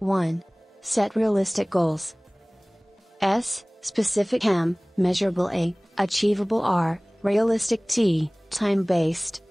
1. Set realistic goals. S. Specific M, measurable A, achievable R, realistic T, time based.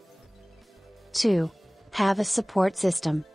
2. Have a support system.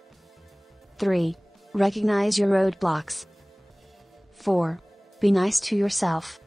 3. Recognize your roadblocks. 4. Be nice to yourself.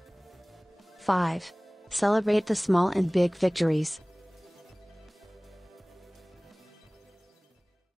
5. Celebrate the small and big victories.